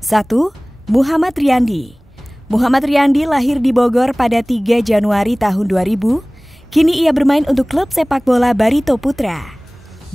1. Muhammad Riyandi Muhammad Riyandi lahir di Bogor pada 3 Januari tahun 2000. Kini ia bermain untuk klub sepak bola Barito Putra.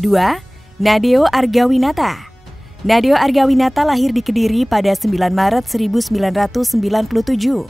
2. Nadeo Argawinata Nadeo Argawinata lahir di Kediri pada 9 Maret 1997.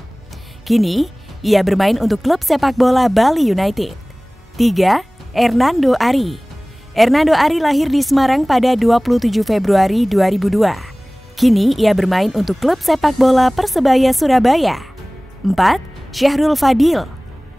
Kini, ia bermain untuk klub sepak bola Bali United. 3. Hernando Ari Hernando Ari lahir di Semarang pada 27 Februari 2002. Kini ia bermain untuk klub sepak bola Persebaya Surabaya. 4. Syahrul Fadil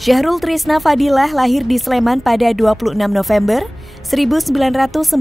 Syahrul Trisna Fadilah lahir di Sleman pada 26 November 1995.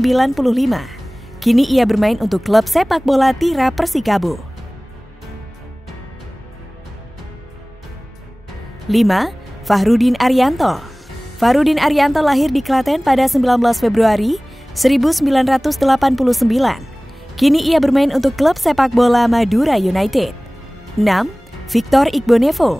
Kini ia bermain untuk klub sepak bola Tira Persikabo. 5. Fahrudin Arianto Fahrudin Arianto lahir di Klaten pada 19 Februari 1989. Kini ia bermain untuk klub sepak bola Madura United. 6. Victor Igbonevo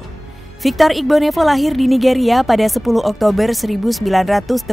Victor Igbonevo lahir di Nigeria pada 10 Oktober 1985.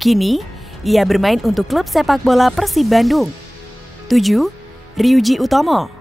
Kini, ia bermain untuk klub sepak bola Persib Bandung. 7. Ryuji Utomo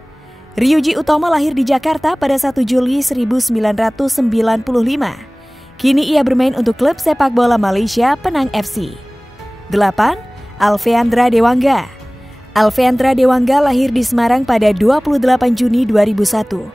Ryuji Utomo lahir di Jakarta pada 1 Juli 1995. Kini ia bermain untuk klub sepak bola Malaysia Penang FC. 8. Alfeandra Dewangga Alfeandra Dewangga lahir di Semarang pada 28 Juni 2001.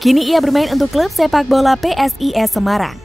Kini ia bermain untuk klub sepak bola PSIS Semarang.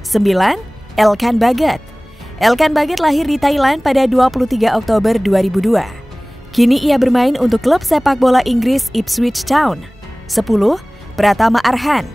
9. Elkan Bagat Elkan Baget lahir di Thailand pada 23 Oktober 2002. Kini ia bermain untuk klub sepak bola Inggris Ipswich Town. 10. Pratama Arhan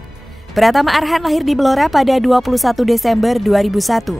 Pratama Arhan lahir di Blora pada 21 Desember 2001.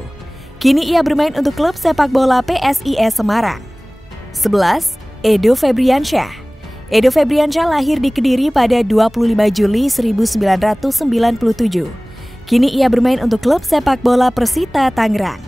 Kini ia bermain untuk klub sepak bola PSIS Semarang. 11. Edo Febriansyah Edo Febriansyah lahir di Kediri pada 25 Juli 1997. Kini ia bermain untuk klub sepak bola Persita Tangerang.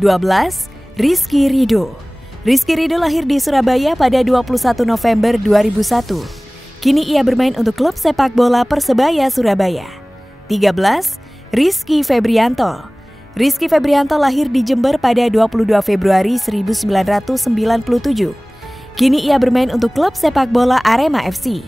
12. Rizky Rido Rizky Rido lahir di Surabaya pada 21 November 2001. Kini ia bermain untuk klub sepak bola Persebaya Surabaya. 13. Rizky Febrianto Rizky Febrianto lahir di Jember pada 22 Februari 1997. Kini ia bermain untuk klub sepak bola Arema FC.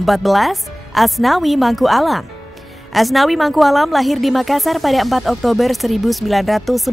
14. Asnawi Mangku Alam Asnawi Mangkualam lahir di Makassar pada 4 Oktober 1999.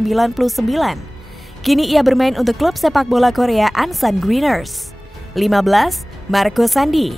Kini ia bermain untuk klub sepak bola Korea Ansan Greeners. 15. Marco Sandi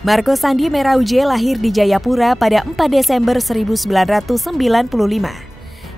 Marco Sandi Merauje lahir di Jayapura pada 4 Desember 1995.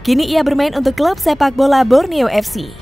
Kini ia bermain untuk klub sepak bola Borneo FC.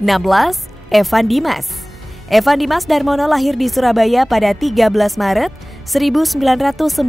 16. Evan Dimas Evan Dimas Darmono lahir di Surabaya pada 13 Maret 1995.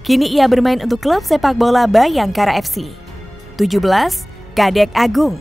Kini ia bermain untuk klub sepak bola Bayangkara FC. 17. Kadek Agung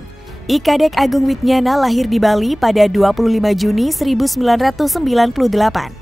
I Kadek Agung Witnyana lahir di Bali pada 25 Juni 1998.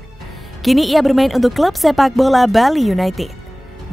Kini ia bermain untuk klub sepak bola Bali United.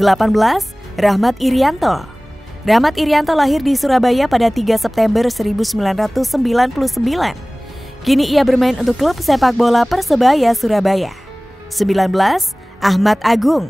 18. Rahmat Irianto Rahmat Irianto lahir di Surabaya pada 3 September 1999. Kini ia bermain untuk klub sepak bola Persebaya Surabaya. 19. Ahmad Agung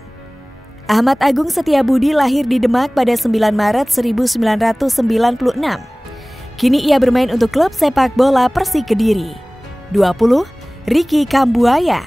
Ahmad Agung Setiabudi lahir di Demak pada 9 Maret 1996. Kini ia bermain untuk klub sepak bola Persik Kediri. 20. Riki Kambuaya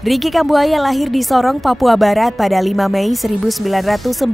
Riki Kambuaya lahir di Sorong, Papua Barat pada 5 Mei 1996.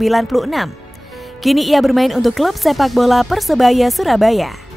Kini ia bermain untuk klub sepak bola Persebaya Surabaya.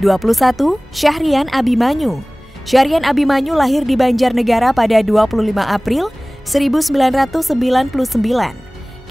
21. Syahrian Abimanyu Syahrian Abimanyu lahir di Banjarnegara pada 25 April 1999.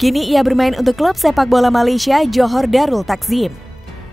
Kini ia bermain untuk klub sepak bola Malaysia Johor Darul Takzim.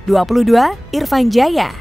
22. Irfan Jaya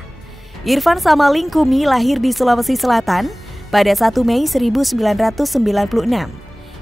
Irfan Samaling Kumi lahir di Sulawesi Selatan pada 1 Mei 1996.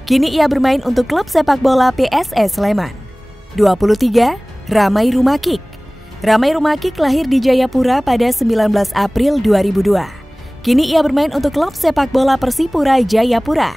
Kini ia bermain untuk klub sepak bola PSS Sleman. 23. Ramai Rumakik Ramai Rumakik lahir di Jayapura pada 19 April 2002. Kini ia bermain untuk klub sepak bola Persipura Jayapura.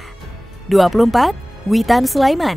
24. Witan Sulaiman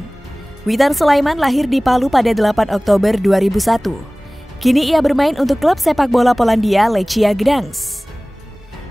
Witan Sulaiman lahir di Palu pada 8 Oktober 2001. Kini ia bermain untuk klub sepak bola Polandia Lechia Gdansk.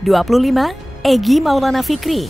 25. Egi Maulana Fikri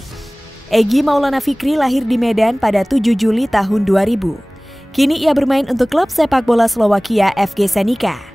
Egi Maulana Fikri lahir di Medan pada 7 Juli tahun 2000. Kini ia bermain untuk klub sepak bola Slovakia FK Senika.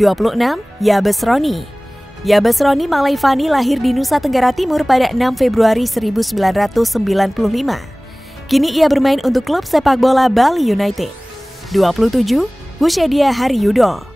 26. Yabes Roni Yabes Roni Malaifani lahir di Nusa Tenggara Timur pada 6 Februari 1995. Kini ia bermain untuk klub sepak bola Bali United. 27. Gusyedia Haryudo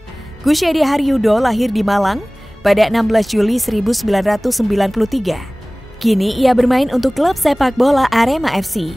Gusyedia Haryudo lahir di Malang pada 16 Juli 1993. Kini ia bermain untuk klub sepak bola Arema FC.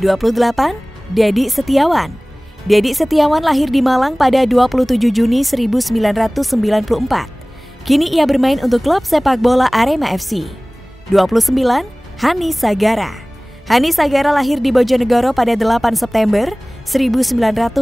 28. Dedi Setiawan Dedi Setiawan lahir di Malang pada 27 Juni 1994. Kini ia bermain untuk klub sepak bola Arema FC. 29. Hani Sagara Hani Sagara lahir di Bojonegoro pada 8 September 1999.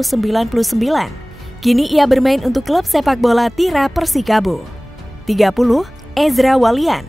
Kini ia bermain untuk klub sepak bola Tira Persikabo. 30. Ezra Walian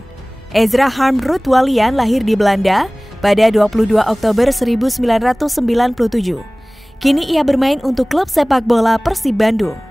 Ezra Harmroot Walian lahir di Belanda pada 22 Oktober 1997. Kini ia bermain untuk klub sepak bola Persib Bandung.